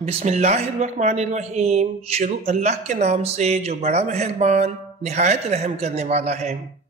बिस्मिल्लाहिर्रहमानिर्रहीम। शुरू अल्लाह के नाम से जो बड़ा मेहरबान, नहायत रहम करने वाला है।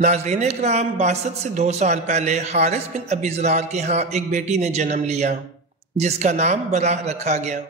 नाजरीन कराम बासत से दो साल पहले हारिस बिन अबी जरार के यहाँ एक बेटी ने जन्म लिया, जिसका नाम बराह रखा गया।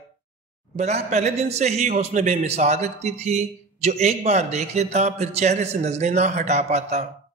बराह पहले दिन से ही हौसले बेमिसाल रखती थी, जो एक बार देख लेता, फिर चेहरे से नज़रें ना हटा पाता।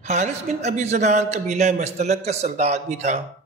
हारिस बिन अबी जरार कबीला मस्तलक का सरदार भी था।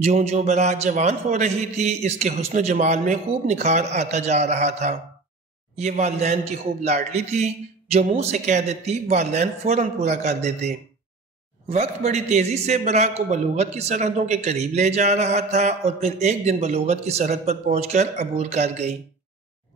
जो जो बरात जवान हो रही थी, इसके हुस्न जमाल में खूब निखार आता जा रहा था। ये वालदेन की खूब लाडली थी, जो मुँह से कह देती, वालदेन फ़ौरन पूरा कर देते। वक्त बड़ी तेज़ी से बरा को बलूगत की सरहदों के करीब ले जा रहा था और फिर एक दिन बलूगत की सरहद पर पहुंचकर अबूर कर गई।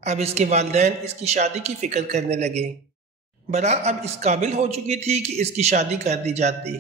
अब इसके वालदेन इसकी शादी की फ़िक्र करने लगे। बरा अब इस काबिल हो चुकी थी कि इसकी शादी कर दी जाती।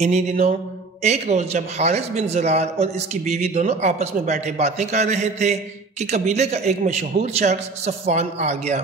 इन्हीं दिनों एक रोज जब हारिस बिन जरार और इसकी बीवी दोनों आपस में बैठे बातें कर रहे थे कि कबीले का एक मशहूर शख्स सफ़ान आ गया,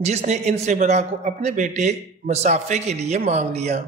जिसने इनसे बरा को अपने बेटे मसाफे के लिए मांग लिया।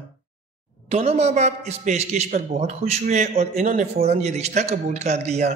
दोनों माँ बाप इस पेशकश पर बहुत खुश हुए और इन्होंने फ़ौरन ये रिश्ता कबूल कर लिया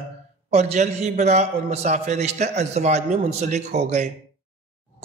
और जल्द ही बरा और मसाफे रिश्ता अजवाज में मुंसलिक हो गए।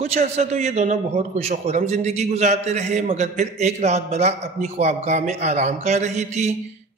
कुछ अर्सा तो ये दोनों बहुत खुश खुरम ज़िंदगी गुजारते रहे, मगर फिर एक रात बरा अपनी ख्वाबगाह में आराम कर रही थी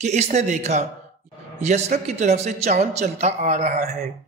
कि इसने देखा यसरब की तरफ़ से चाँद चलता आ रहा है।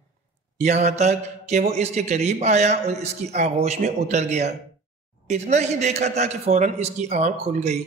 यहाँ तक कि वो इसके करीब आया और इसकी आगोश में उतर गया। इतना ही देखा था कि फ़ौरन इसकी आँख खुल गई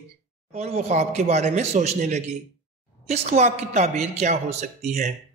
और वो ख्वाब के बारे में सोचने लगी। इस ख्वाब की ताबीर क्या हो सकती है?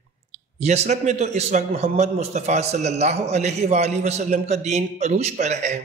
यसरत में तो इस वक्त मोहम्मद मुस्तफ़ा सल्लल्लाहु अलैहि वसल्लम का दीन अरूज पर है।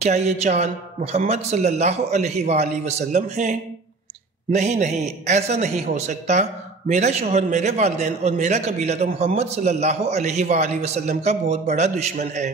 क्या ये चाँद मोहम्मद सल्लल्लाहु अलैहि वसल्लम है? नहीं नहीं, ऐसा नहीं हो सकता। मेरा शोहर, मेरे वालदेन और मेरा कबीला तो मोहम्मद सल्लल्लाहु अलैहि वसल्लम का बहुत बड़ा दुश्मन है।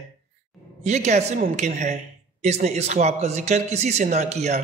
ये कैसे मुमकिन है? इसने इस ख्वाब का ज़िक्र किसी से ना किया,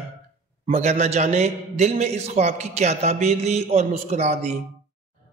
मगर न जाने दिल में इस ख्वाब की क्या ताबीर ली और मुस्कुरा दी।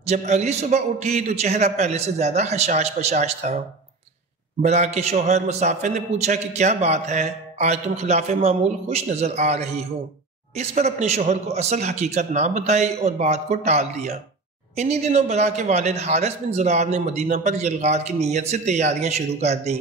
जब अगली सुबह उठी तो चेहरा पहले से ज़्यादा हशाश पशाश था। बरा के शोहर मुसाफिर ने पूछा कि क्या बात है? आज तुम खिलाफ मामूल खुश नज़र आ रही हो। इस पर अपने शोहर को असल हकीकत ना बताई और बात को टाल दिया। इन्हीं दिनों बरा के वालिद हारिस बिन जरार ने मदीना पर यलगार की नीयत से तैयारियाँ शुरू कर दी।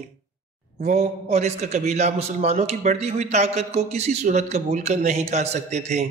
वो और इसका कबीला मुसलमानों की बढ़ती हुई ताकत को किसी सूरत कबूल कर नहीं कर सकते थे।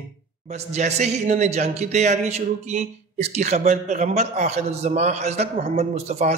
बस जैसे ही इन्होंने जंग की तैयारियाँ शुरू की इसकी खबर पैगंबर आखिरज़मा हज़रत मोहम्मद मुस्तफ़ा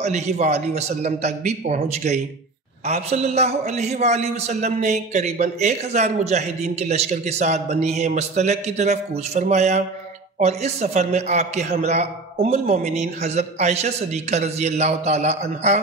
अलैहि वसल्लम तक भी पहुँच गई। आप सल्लल्लाहु अलैहि वसल्लम ने करीबन एक हज़ार मुजाहिदीन के लश्कर के साथ बनी है मस्तलक की तरफ़ कूच फरमाया और इस सफ़र में आपके हमरा उम्मिन हज़रत आयशा सदीक़ा रज़ी अल्लाह तहा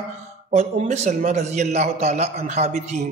और उम्म सलमा रज़ी अल्लाह तहा भी थीं।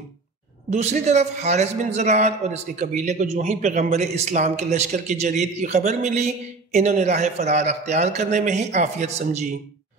दूसरी तरफ़ हारिस बिन जरार और इसके कबीले को जो ही पैगंबर इस्लाम के लश्कर की जरीद की खबर मिली इन्होंने राह फरार अख्तियार करने में ही आफियत समझी।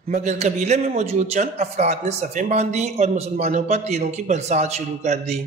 मगर कबीले में मौजूद चंद अफराद ने सफ़ें बांधी और मुसलमानों पर तीरों की बरसात शुरू कर दी।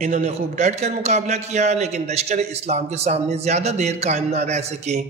इन्होंने खूब डट कर मुकाबला किया, लेकिन लश्कर इस्लाम के सामने ज़्यादा देर कायम ना रह सके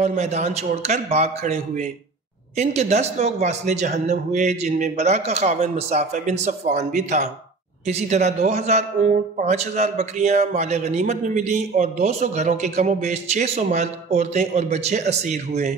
और मैदान छोड़कर भाग खड़े हुए। इनके दस लोग वासले जहन्नम हुए, जिनमें बरा का खावन मुसाफ़ बिन सफ़वान भी था। इसी तरह दो हज़ार ऊँट, पाँच हज़ार बकरियाँ माल गनीमत में मिली और दो सौ घरों के कमो बेश छः सौ मर्द औरतें और बच्चे असीर हुए।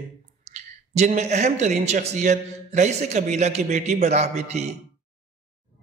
जिनमें अहम तरीन शख्सियत रईस कबीला की बेटी बराह भी थी।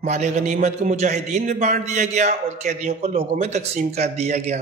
माल गनीमत को मुजाहिदीन में बांट दिया गया और कैदियों को लोगों में तकसीम कर दिया गया।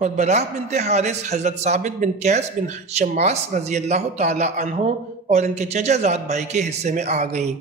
और बराह बिनते हारिस, हज़रत साबित बिन कैस बिन शमास रज़ी अल्लाह तहों और इनके चचाजाद भाई के हिस्से में आ गईं।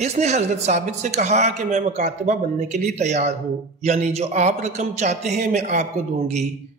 इसने हज़रत साबित से कहा कि मैं मुकातबा बनने के लिए तैयार हूँ, यानी जो आप रकम चाहते हैं मैं आपको दूँगी।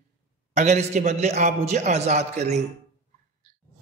अगर इसके बदले आप मुझे आज़ाद करें।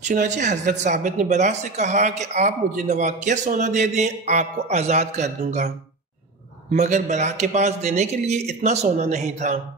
चुनाचे हज़रत साबित ने बरा से कहा कि आप मुझे नवाकिया सोना दे दें, आपको आज़ाद कर दूँगा। मगर बरा के पास देने के लिए इतना सोना नहीं था।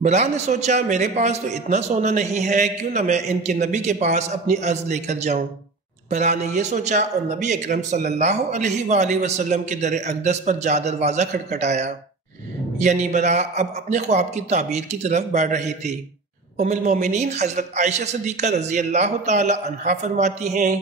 बरा ने सोचा, मेरे पास तो इतना सोना नहीं है, क्यों ना मैं इनके नबी के पास अपनी अर्ज़ लेकर जाऊँ? बरा ने यह सोचा और नबी अकरम सल्लल्लाहु वसल्लम के दर अकदस पर जा दरवाज़ा खटखटाया। यानी बरा अब अपने ख्वाब की ताबीर की तरफ़ बढ़ रही थी। उमिन हज़रत आयशा सदीक़ा रज़ी अल्लाह तहा फरमाती हैं,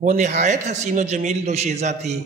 वो नहायत हसीन जमील दोशेज़ा थी।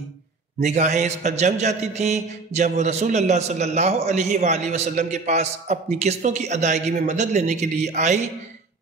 निगाहें इस पर जम जाती थीं जब वो रसूल अल्लाह सल्लल्लाहु अलैहि वसल्लम के पास अपनी किस्तों की अदायगी में मदद लेने के लिए आई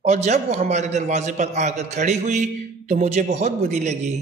और जब वो हमारे दरवाजे पर आकर खड़ी हुई तो मुझे बहुत बुरी लगी,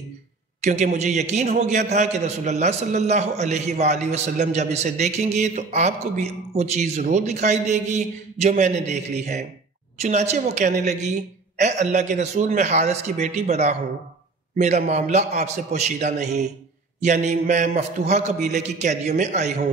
क्योंकि मुझे यकीन हो गया था कि रसोल्ला सल्लल्लाहु अलैहि जब इसे देखेंगे तो आपको भी वो चीज़ ज़रूर दिखाई देगी जो मैंने देख ली है। चुनाचे वो कहने लगी, ए अल्लाह के रसूल, मैं हारस की बेटी बड़ा हूँ। मेरा मामला आपसे पोशीदा नहीं, यानी मैं मफतूहा कबीले की कैदियों में आई हूँ।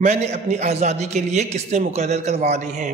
मैंने अपनी आज़ादी के लिए किस्तें मुकर करवा ली हैं।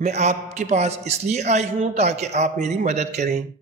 मैं आपके पास इसलिए आई हूँ ताकि आप मेरी मदद करें।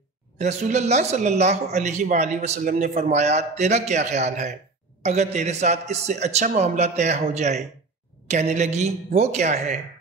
रसूलुल्लाह सल्लल्लाहु अलैहि वसल्लम ने फरमाया, तेरा क्या ख्याल है? अगर तेरे साथ इससे अच्छा मामला तय हो जाए, कहने लगी, वो क्या है?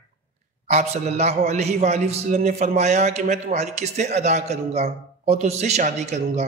आप सल्लल्लाहु अलैहि वसल्लम ने फरमाया कि मैं तुम्हारी किस्तें अदा करूँगा और तुझसे शादी करूँगा।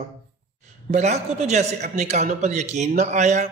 बराक को तो जैसे अपने कानों पर यकीन न आया,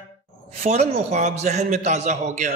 फ़ौरन वो ख्वाब जहन में ताज़ा हो गया।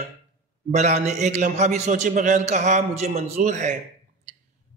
बरा ने एक लम्हा भी सोचे बगैर कहा, मुझे मंजूर है।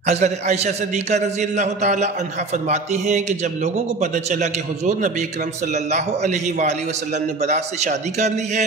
हज़रत आयशा सदीक़ा रज़ी अल्लाह तहा फरमाती हैं कि जब लोगों को पता चला कि हुजूर नबी करम सल्लल्लाहु अलैहि वसल्लम ने बरात से शादी कर ली है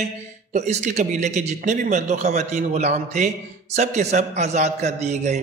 तो इसके कबीले के जितने भी मर्द ख़वातीन ग़ुलाम थे, सब के सब आज़ाद कर दिए गए।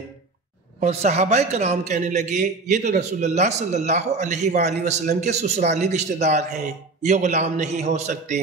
और सहाबा कराम कहने लगे, ये तो रसूलुल्लाह सल्लल्लाहु अलैहि वसल्लम के ससुराली रिश्तेदार हैं, ये ग़ुलाम नहीं हो सकते।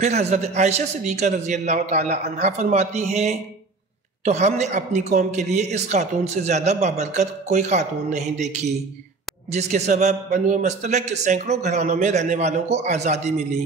फिर हज़रत आयशा सदीक़ा रज़ी अल्लाह तहा फरमाती हैं तो हमने अपनी कौम के लिए इस खातून से ज़्यादा बाबरकत कोई खातून नहीं देखी, जिसके सबब बनु मस्तलक के सैकड़ों घरानों में रहने वालों को आज़ादी मिली।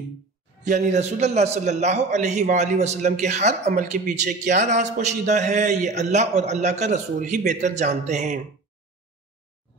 यानी रसूलुल्लाह सल्लल्लाहु वसल्लम के हर अमल के पीछे क्या राज पोशीदा है, ये अल्लाह और अल्लाह का रसूल ही बेहतर जानते हैं।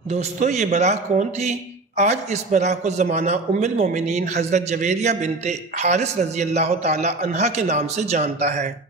दोस्तों, ये बराह कौन थी? आज इस बराह को ज़माना उम्मिल मोमिन हज़रत जवेरिया बिनते हारिस रज़ी अल्लाह तहा के नाम से जानता है।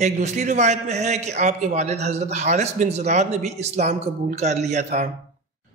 एक दूसरी रिवायत में है कि आपके वालिद हज़रत हारिस बिन जरार ने भी इस्लाम कबूल कर लिया था।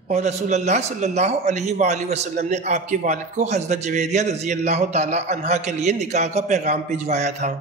और रसूल सल्लल्लाहु अलैहि वसल्लम ने आपके वालिद को हज़रत जवेरिया रज़ी अल्लाह तहा के लिए निकाह का पैगाम भिजवाया था।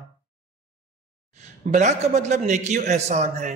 बरा का मतलब नेकी और एहसान है,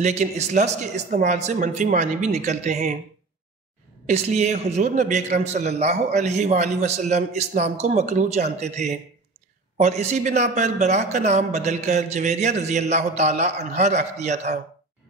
लेकिन इस लफ्ज़ के इस्तेमाल से मनफी मानी भी निकलते हैं। इसलिए हुजूर नबी अकरम सल्लल्लाहु अलैहि वसल्लम इस नाम को मकरू जानते थे। और इसी बिना पर बरा का नाम बदलकर जवेरिया रज़ी अल्लाह तहा रख दिया था।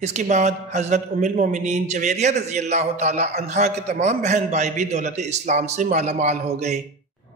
इसके बाद हज़रत उमिल मोमिनीन जवेरिया रज़ी अल्लाह तहा के तमाम बहन भाई भी दौलत इस्लाम से माला माल हो गए।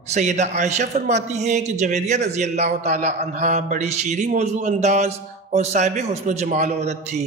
सैदा आयशा फरमाती हैं कि जवेरिया रज़ी अल्लाह तहा बड़ी शीरी मौजू अंदाज और साहिब हसन जमाल औरत थी।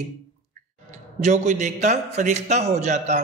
जो कोई देखता, फरीख्ता हो जाता।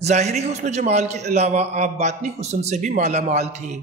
ज़ाहरी हसन जमाल के अलावा आप बातनी हसन से भी माला माल थी।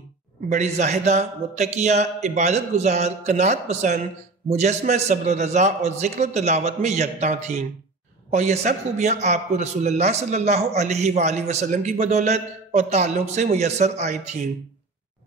बड़ी जाहिदा मुतकिया इबादत गुजार, कनात पसंद, मुजस्म सब्र रज़ा और ज़िक्र तलावत में यकता थीं। और ये सब खूबियाँ आपको रसूलुल्लाह सल्लल्लाहु अलैहि वसल्लम की बदौलत और ताल्लुक़ से मैसर आई थीं।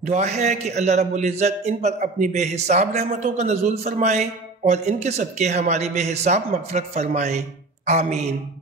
दुआ है कि अल्लाह रब्ज़त इन पर अपनी बेहिसाब रहमतों का नजूल फरमाए और इनके सदक़े हमारी बेहिसाब मफरत फरमाए। आमीन।